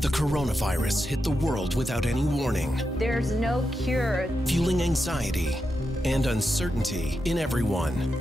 The coronavirus hit the world without any warning, There's no cure. fueling anxiety and uncertainty in everyone.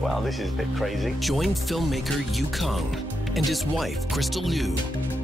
Wow, this is a bit crazy. Join filmmaker Yu Kung and his wife, Crystal Liu,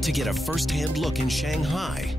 to get a first-hand look in Shanghai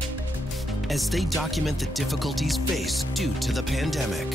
as they document the difficulties faced due to the pandemic.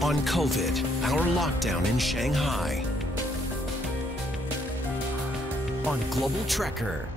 On COVID, our lockdown in Shanghai. On Global Trekker.